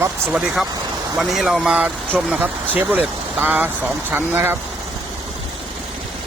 ครับสวัสดีครับ วันนี้เรามาชมนะครับเชฟโรเลตตาสองชั้นนะครับ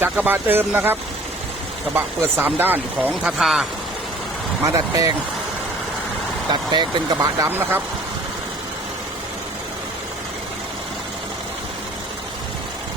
จากกระบะเดิมนะครับ กระบะเปิดสามด้านของทาทา มาดัดแปลง ดัดแปลงเป็นกระบะดำนะครับ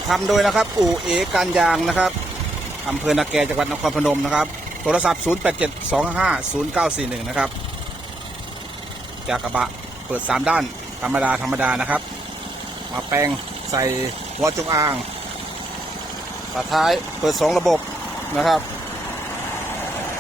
ทำโดยนะครับ อู่เอการยางนะครับอำเภอนาแกจังหวัดนครพนมนะครับ โทรศัพท์ 0872550941 นะครับ จากกระบะ เปิด 3 ด้านธรรมดาธรรมดานะครับ มาแปลงใส่หัวจงอางฝาท้ายเปิด 2 ระบบนะครับ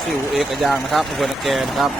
ที่อู่เอกยางนะครับเพื่อนแกนะครับ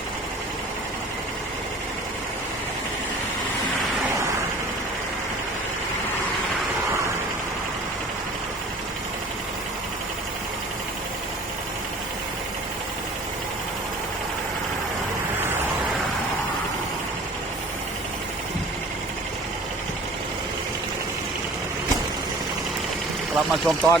กลับมาชมตอน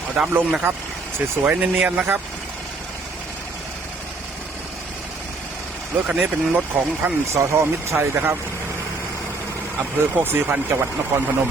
เอาดำลงนะครับ สวยๆเนียนๆนะครับรถคันนี้เป็นรถของท่านสอทอมิตรชัยนะครับอำเภอโคกศรีพันธ์จังหวัดนครพนม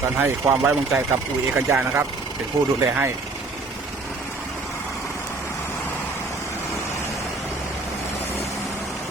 การให้ความไว้วางใจกับอู่เอกันยานะครับ เป็นผู้ดูแลให้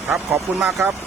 ครับขอบคุณมากครับ